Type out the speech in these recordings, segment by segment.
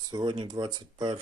Сьогодні 21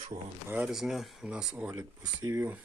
березня. У нас огляд посівів.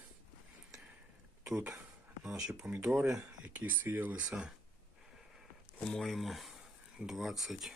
Тут наші помідори, які сіялися, по-моєму, 20,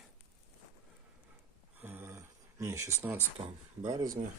е, ні, 16 березня.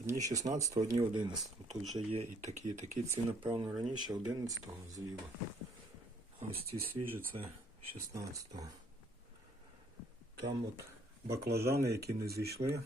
Одні 16, одні 11. Тут вже є і такі, і такі. Ці, напевно, раніше 11-го зліва. А ось ці свіжі це 16-го. Там от баклажани, які не зійшли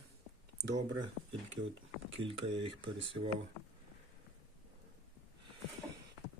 добре, тільки от кілька я їх пересівав.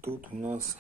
Тут у нас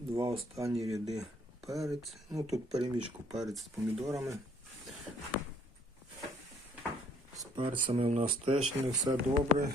два останні ряди перець. Ну тут перемішку перець з помідорами. З перцями у нас теж не все добре.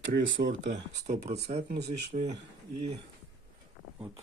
Три сорти 100% зійшли і от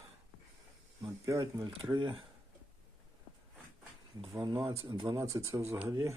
0,5, 0,3. 12, 12 це взагалі.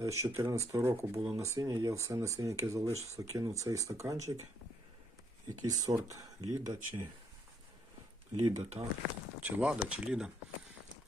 Е, З 14 року було насіння, я все насіння, яке залишилося, кинув цей стаканчик. Якийсь сорт Ліда чи Ліда, так? Чи Лада, чи Ліда.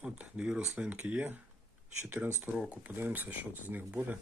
От дві рослинки є з 14 року. Подивимося, що з них буде.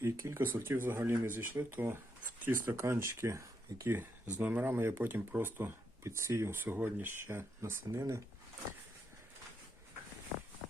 І кілька сортів взагалі не зійшли, то в ті стаканчики, які з номерами, я потім просто підсію сьогодні ще насінини.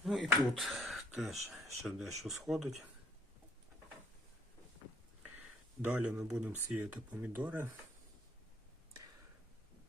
Ну і тут теж ще дещо сходить. Далі ми будемо сіяти помідори.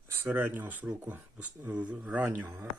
Середнього сроку, е, раннього, е,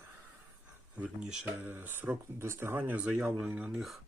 верніше, срок достигання заявлений на них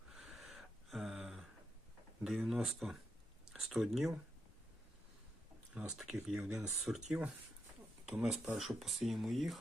е, 90-100 днів. У нас таких є 11 сортів, то ми спершу посіємо їх,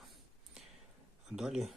а далі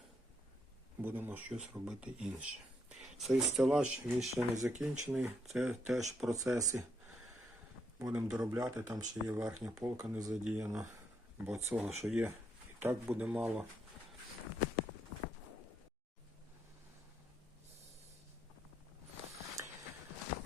будемо щось робити інше. Цей стелаж він ще не закінчений, це теж в процесі. Будемо доробляти, там ще є верхня полка не задіяна, бо цього, що є, і так буде мало.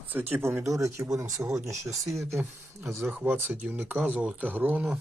Це ті помідори, які будемо сьогодні ще сіяти. Захват садівника, золоте гроно,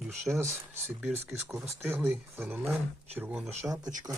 дюшес, сибірський скоростиглий, феномен, червона шапочка,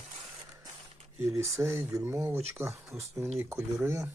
єлісей, дюльмовочка, основні кольори.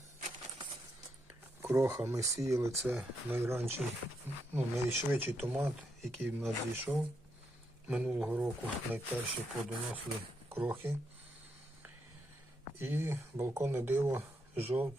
Кроха ми сіяли, це найранший, ну, найшвидший томат, який в нас зійшов минулого року. Найперші плодоносили крохи. І балконне диво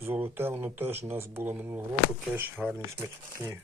золоте, воно теж у нас було минулого року, теж гарні смачні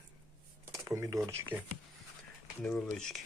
помідорчики невеличкі.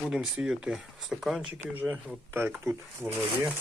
Будемо сіяти стаканчики вже, от так як тут воно є.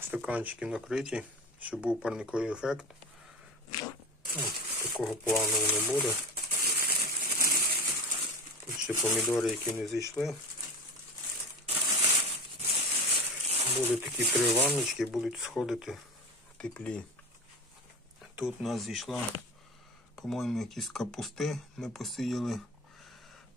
Стаканчики накриті, щоб був парниковий ефект. Ну, такого плану не буде. Тут ще помідори, які не зійшли. Будуть такі три ванночки, будуть сходити в теплі. Тут у нас зійшла, по-моєму, якісь капусти. Ми посіяли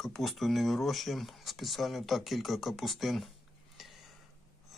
капусту не вирощуємо. Спеціально так кілька капустин.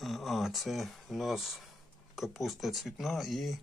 А, це у нас капуста цвітна і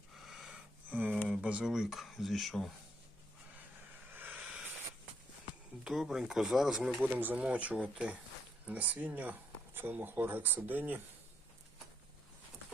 е, базилик зійшов. Добренько, зараз ми будемо замочувати насіння в цьому хлоргексидині.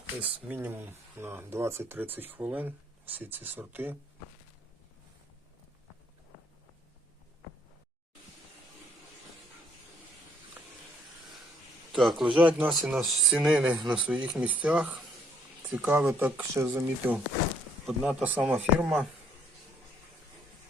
Десь мінімум на 20-30 хвилин всі ці сорти. Так, лежать наші насінини на своїх місцях. Цікаво, так ще замітив. Одна та сама фірма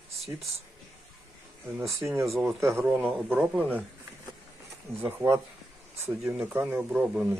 Сіц. Насіння золоте гроно оброблене, захват садівника не оброблений.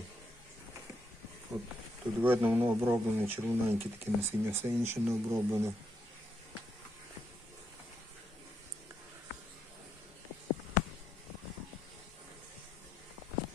От тут видно, воно оброблене, червоненьке таке насіння, все інше не оброблене.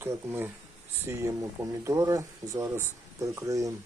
Так ми сіємо помідори. Зараз перекриємо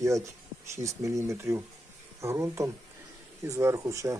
5-6 мм ґрунтом і зверху ще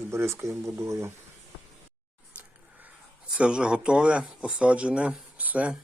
збризкаємо водою. Це вже готове, посаджене, все.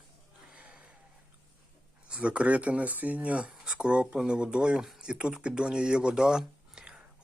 Закрите насіння, скроплене водою. І тут в піддоні є вода.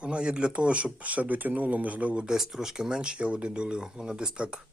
Вона є для того, щоб ще дотягнуло, можливо, десь трошки менше я води долив. Вона десь так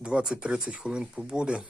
20-30 хвилин побуде.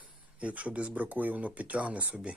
Якщо десь бракує, воно підтягне собі.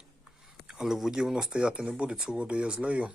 Але в воді воно стояти не буде, цю воду я злею.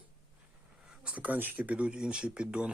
Стаканчики підуть в інший піддон.